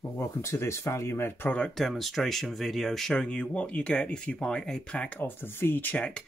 Well, welcome to this ValueMed product demonstration video showing you what you get if you buy a pack of the VECHEK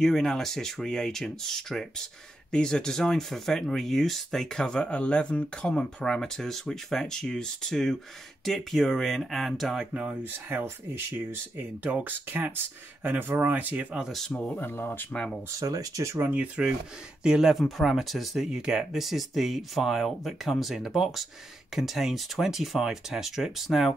urinalysis reagent strips. These are designed for veterinary use. They cover 11 common parameters which vets use to dip urine and diagnose health issues in dogs, cats, and a variety of other small and large mammals. So let's just run you through the 11 parameters that you get. This is the vial that comes in the box, contains 25 test strips. Now,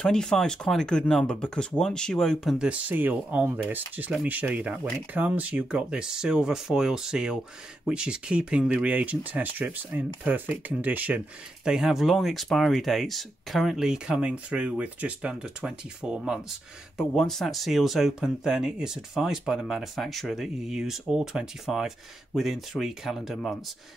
25 is quite a good number because once you open the seal on this, just let me show you that. When it comes, you've got this silver foil seal, which is keeping the reagent test strips in perfect condition. They have long expiry dates, currently coming through with just under 24 months. But once that seal's opened, then it is advised by the manufacturer that you use all 25 within three calendar months.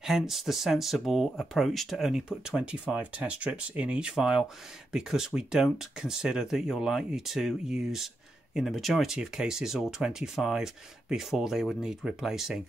Hence the sensible approach to only put 25 test strips in each vial because we don't consider that you're likely to use in the majority of cases all 25 before they would need replacing.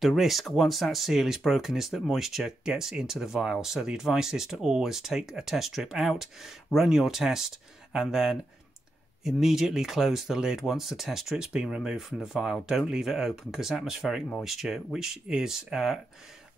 The risk once that seal is broken is that moisture gets into the vial. So the advice is to always take a test strip out, run your test, and then immediately close the lid once the test strip's been removed from the vial. Don't leave it open because atmospheric moisture, which is uh,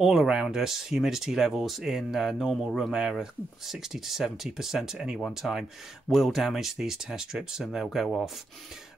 all around us, humidity levels in uh, normal room air are 60 to 70% at any one time, will damage these test strips and they'll go off.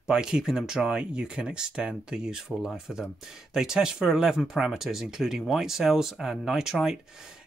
By keeping them dry, you can extend the useful life of them. They test for 11 parameters, including white cells and nitrite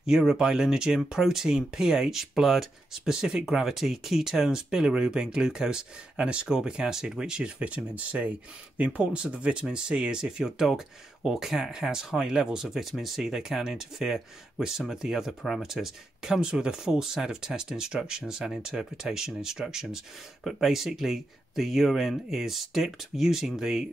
urobilinogen, protein, pH, blood, specific gravity, ketones, bilirubin, glucose, and ascorbic acid, which is vitamin C. The importance of the vitamin C is if your dog or cat has high levels of vitamin C, they can interfere with some of the other parameters. Comes with a full set of test instructions and interpretation instructions, but basically the urine is dipped using the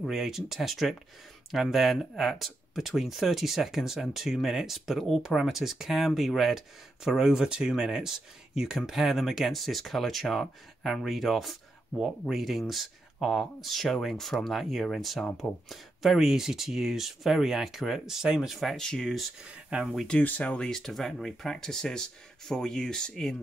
reagent test strip and then at between 30 seconds and 2 minutes, but all parameters can be read for over 2 minutes. You compare them against this colour chart and read off what readings are showing from that urine sample. Very easy to use, very accurate, same as vets use, and we do sell these to veterinary practices for use in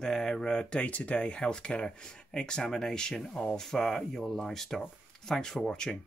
their day to day healthcare examination of uh, your livestock. Thanks for watching.